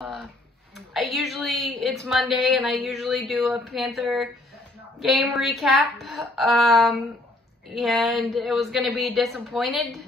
Uh, I usually, it's Monday, and I usually do a Panther game recap. Um, and it was going to be disappointed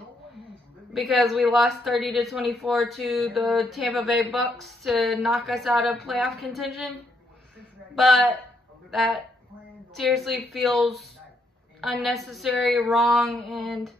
because we lost 30 to 24 to the Tampa Bay Bucks to knock us out of playoff contention. But that seriously feels unnecessary, wrong, and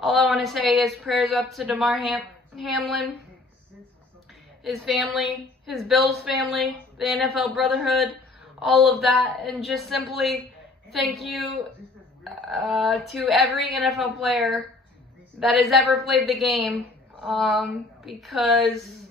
all I want to say is prayers up to Damar Ham- Hamlin his family, his Bills family, the NFL Brotherhood, all of that, and just simply thank you uh, to every NFL player that has ever played the game um, because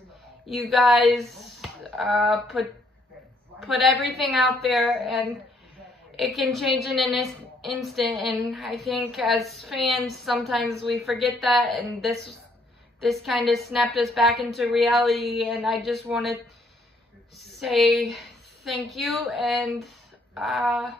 you guys uh, put put everything out there and it can change in an instant. And I think as fans sometimes we forget that. And this this kind of snapped us back into reality and I just want to say thank you and uh,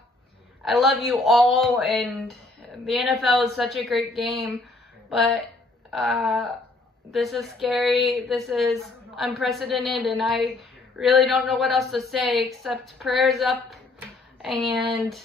I love you all and the NFL is such a great game but uh, this is scary this is unprecedented and I really don't know what else to say except prayers up and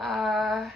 uh,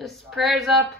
Just prayers up.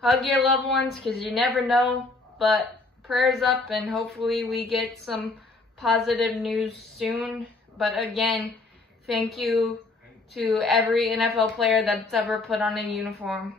Hug your loved ones because you never know. But prayers up and hopefully we get some positive news soon. But again, thank you to every NFL player that's ever put on a uniform.